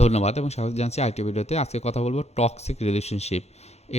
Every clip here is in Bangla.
ধন্যবাদ এবং স্বাগত জানাচ্ছি আইটি ভিডিওতে। আজকে কথা বলব টক্সিক রিলেশনশিপ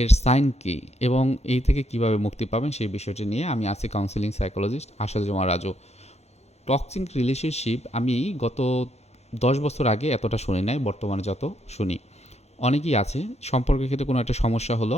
এর সাইন কি এবং এই থেকে কীভাবে মুক্তি পাবেন সেই বিষয়টি নিয়ে। আমি আছি কাউন্সিলিং সাইকোলজিস্ট আশাদ জমা রাজু। টক্সিক রিলেশনশিপ আমি গত দশ বছর আগে এতটা শুনি নাই, বর্তমানে যত শুনি। অনেকেই আছে, সম্পর্কের ক্ষেত্রে কোনো একটা সমস্যা হলো,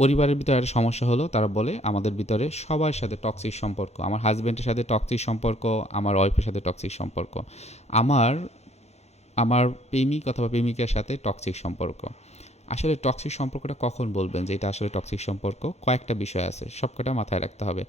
পরিবারের ভিতরে একটা সমস্যা হলো, তারা বলে আমাদের ভিতরে সবার সাথে টক্সিক সম্পর্ক, আমার হাজব্যান্ডের সাথে টক্সিক সম্পর্ক, আমার ওয়াইফের সাথে টক্সিক সম্পর্ক। আমার আমার প্রেমিক অথবা প্রেমিকার সাথে টক্সিক সম্পর্ক। আসলে টক্সিক সম্পর্কটা কখন বলবেন যে এটা আসলে টক্সিক সম্পর্ক? কয়েকটা বিষয় আছে, সবকটা মাথায় রাখতে হবে।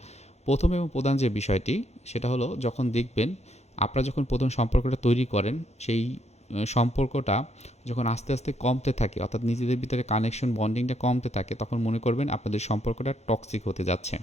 প্রথম এবং প্রধান যে বিষয়টি, সেটা হলো যখন দেখবেন আপনারা যখন প্রথম সম্পর্কটা তৈরি করেন, সেই সম্পর্কটা যখন আস্তে আস্তে কমতে থাকে, অর্থাৎ নিজেদের ভিতরে কানেকশন বন্ডিংটা কমতে থাকে, তখন মনে করবেন আপনাদের সম্পর্কটা টক্সিক হতে যাচ্ছে।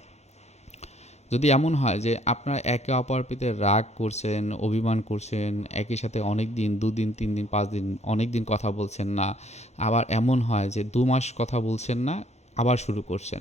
যদি এমন হয় যে আপনারা একে অপর প্রতি রাগ করছেন, অভিমান করছেন একই সাথে অনেক দিন, দুদিন তিন দিন পাঁচ দিন অনেক দিন কথা বলছেন না, আবার এমন হয় যে দু মাস কথা বলছেন না, আবার শুরু করছেন,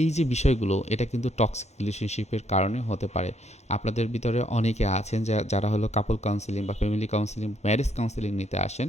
এই যে বিষয়গুলো, এটা কিন্তু টক্সিক রিলেশনশিপের কারণে হতে পারে। আপনাদের ভিতরে অনেকে আছেন যারা হলো কাপল কাউন্সিলিং বা ফ্যামিলি কাউন্সিলিং ম্যারেজ কাউন্সিলিং নিতে আসেন।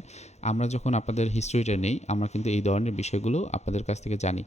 আমরা যখন আপনাদের হিস্ট্রিটা নেই, আমরা কিন্তু এই ধরনের বিষয়গুলো আপনাদের কাছ থেকে জানি।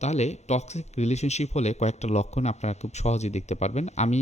তাহলে টক্সিক রিলেশনশিপ হলে কয়েকটা লক্ষণ আপনারা খুব সহজেই দেখতে পারবেন। আমি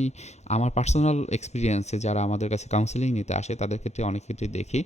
আমার পার্সোনাল এক্সপিরিয়েন্সে যারা আমাদের কাছে কাউন্সিলিং নিতে আসে, তাদের ক্ষেত্রে অনেক ক্ষেত্রে দেখি।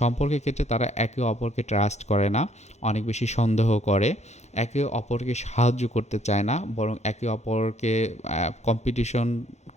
সম্পর্কের ক্ষেত্রে তারা একে অপরকে ট্রাস্ট করে না, অনেক বেশি সন্দেহ করে, একে অপরকে সাহায্য করতে চায় না, বরং একে অপরকে কম্পিটিশন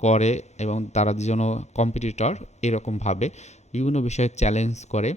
করে এবং তারা দুজনও কম্পিটিটর এরকমভাবে বিভিন্ন বিষয়ে চ্যালেঞ্জ করে।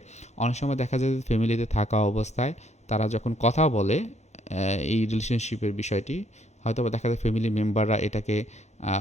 অনেক সময় দেখা যায় ফ্যামিলিতে থাকা অবস্থায় তারা যখন কথা বলে এই রিলেশনশিপের বিষয়টি। হয়তো বা দেখা যায় ফ্যামিলি মেম্বাররা এটাকে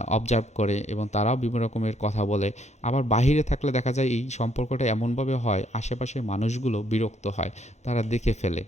অবজার্ভ করে এবং তারাও বিভিন্ন রকমের কথা বলে। আবার বাইরে থাকলে দেখা যায় এই সম্পর্কটা এমনভাবে হয়, আশেপাশের মানুষগুলো বিরক্ত হয়, তারা দেখে ফেলে।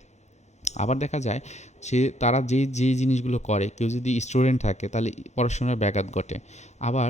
আবার দেখা যায় সে তারা যে যে জিনিসগুলো করে, কেউ যদি স্টুডেন্ট থাকে, তাহলে পড়াশোনার ব্যাঘাত ঘটে। আবার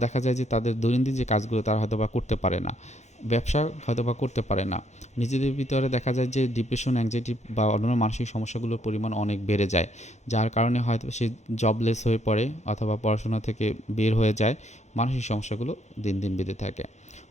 দেখা যায় যে তাদের দৈনন্দিন যে কাজগুলো, তারা হয়তো বা করতে পারে না। ব্যবসা হয়তো বা করতে পারে না। নিজেদের ভিতরে দেখা যায় যে ডিপ্রেশন অ্যাংজাইটি বা অন্যান্য মানসিক সমস্যাগুলোর পরিমাণ অনেক বেড়ে যায়। যার কারণে হয়তো সে জবলেস হয়ে পড়ে অথবা পড়াশোনা থেকে বের হয়ে যায়। মানসিক সমস্যাগুলো দিন দিন বেড়ে থাকে।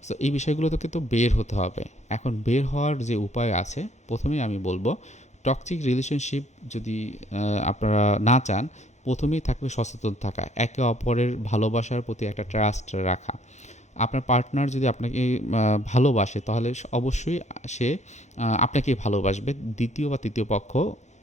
তো এই বিষয়গুলো থেকে তো বের হতে হবে। এখন বের হওয়ার যে উপায় আছে, প্রথমেই আমি বলব টক্সিক রিলেশনশিপ যদি আপনারা না চান, প্রথমেই থাকবে সচেতন থাকা। একে অপরের ভালোবাসার প্রতি একটা ট্রাস্ট রাখা। আপনার পার্টনার যদি আপনাকে ভালোবাসে, তাহলে অবশ্যই সে আপনাকে ভালোবাসবে। দ্বিতীয় বা তৃতীয় পক্ষ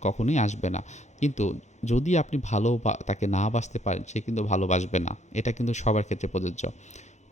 কখনোই আসবে না। কিন্তু যদি আপনি ভালো তাকে না বাসতে পারেন, সে কিন্তু ভালোবাসবে না। এটা কিন্তু সবার ক্ষেত্রে প্রযোজ্য।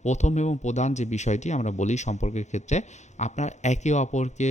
প্রথম এবং প্রধান যে বিষয়টি আমরা বলি সম্পর্কের ক্ষেত্রে, আপনার একে অপরকে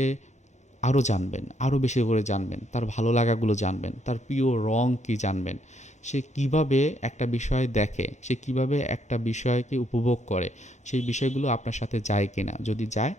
আরও জানবেন, আরও বেশি করে জানবেন, তার ভালো লাগাগুলো জানবেন, তার প্রিয় রং কি জানবেন, সে কীভাবে একটা বিষয় দেখে, সে কীভাবে একটা বিষয়কে উপভোগ করে, সেই বিষয়গুলো আপনার সাথে যায় কিনা যদি যায়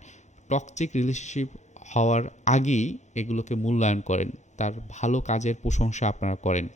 টক্সিক রিলেশনশিপ হওয়ার আগেই এগুলোকে মূল্যায়ন করেন, তার ভালো কাজের প্রশংসা আপনারা করেন।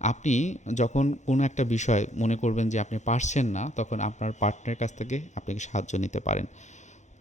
আপনি যখন কোনো একটা বিষয় মনে করবেন যে আপনি পারছেন না, তখন আপনার পার্টনারের কাছ থেকে আপনাকে সাহায্য নিতে পারেন।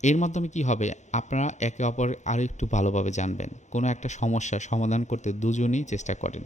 এর মাধ্যমে কি হবে? আপনারা একে অপর আরও একটু ভালোভাবে জানবেন। কোনো একটা সমস্যা সমাধান করতে দুজনেই চেষ্টা করেন।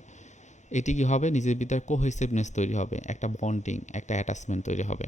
এটি কি হবে? নিজের ভিতরে কোহেসিভনেস তৈরি হবে, একটা বন্ডিং একটা অ্যাটাচমেন্ট তৈরি হবে।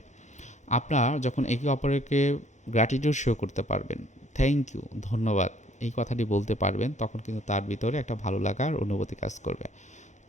আপনার যখন একে অপরকে গ্র্যাটিটিউড শো করতে পারবেন থ্যাংক ইউ ধন্যবাদ, এই কথাটি বলতে পারবেন, তখন কিন্তু তার ভিতরে একটা ভালো লাগার অনুভূতি কাজ করবে।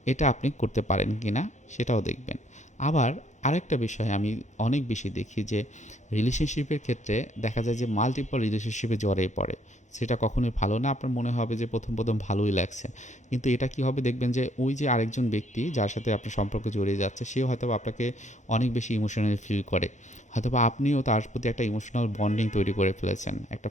এটা আপনি করতে পারেন কি না সেটাও দেখবেন। আবার আরেকটা বিষয় আমি অনেক বেশি দেখি যে রিলেশনশিপের ক্ষেত্রে দেখা যায় যে মাল্টিপল রিলেশনশিপে জড়িয়ে পড়ে। সেটা কখনোই ভালো না, আপনার মনে হবে যে প্রথম প্রথম ভালোই লাগছে। কিন্তু এটা কি হবে দেখবেন যে ওই যে আরেকজন ব্যক্তি যার সাথে আপনার সম্পর্ক জড়িয়ে যাচ্ছে, সেও হয়তো আপনাকে অনেক বেশি ইমোশনালি ফিল করে। হয়তো আপনিও তার প্রতি একটা ইমোশনাল বন্ডিং তৈরি করে ফেলেছেন, একটা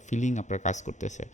ফিলিং আপনার কাজ করতেছে।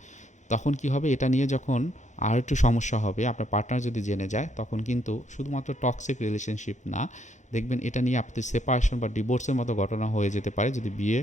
তখন কি হবে? এটা নিয়ে যখন আর একটু সমস্যা হবে, আপনার পার্টনার যদি জেনে যায়, তখন কিন্তু শুধুমাত্র টক্সিক রিলেশনশিপ না, দেখবেন এটা নিয়ে আপনাদের সেপারেশন বা ডিভোর্সের মতো ঘটনা হয়ে যেতে পারে যদি বিয়ে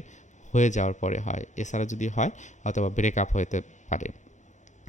হয়ে যাওয়ার পরে হয়। এছাড়া যদি হয়, অথবা ব্রেকআপ হতে পারে।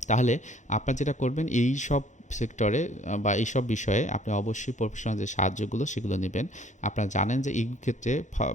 তাহলে আপনার যেটা করবেন, এই সব সেক্টরে বা এইসব বিষয়ে আপনি অবশ্যই প্রফেশনাল যে সাহায্যগুলো সেগুলো নেবেন। আপনারা জানেন যে এই ক্ষেত্রে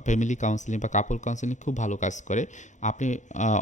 ফ্যামিলি কাউন্সিলিং বা কাপল কাউন্সিলিং খুব ভালো কাজ করে। আপনি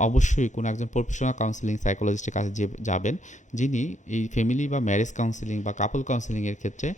অবশ্যই কোনো একজন প্রফেশনাল কাউন্সিলিং সাইকোলজিস্টের কাছে যে, যাবেন, যিনি এই ফ্যামিলি বা ম্যারেজ কাউন্সিলিং বা কাপল কাউন্সিলিংয়ের ক্ষেত্রে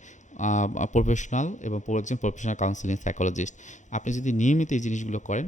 প্রফেশনাল এবং একজন প্রফেশনাল কাউন্সিলিং সাইকোলজিস্ট আপনি যদি নিয়মিত এই জিনিসগুলো করেন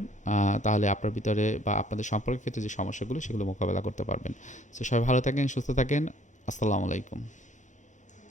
তাহলে আপনার ভিতরে বা আপনাদের সম্পর্কের ক্ষেত্রে যে সমস্যাগুলো, সেগুলো মোকাবেলা করতে পারবেন। তো সবাই ভালো থাকেন, সুস্থ থাকেন। আসসালামু আলাইকুম।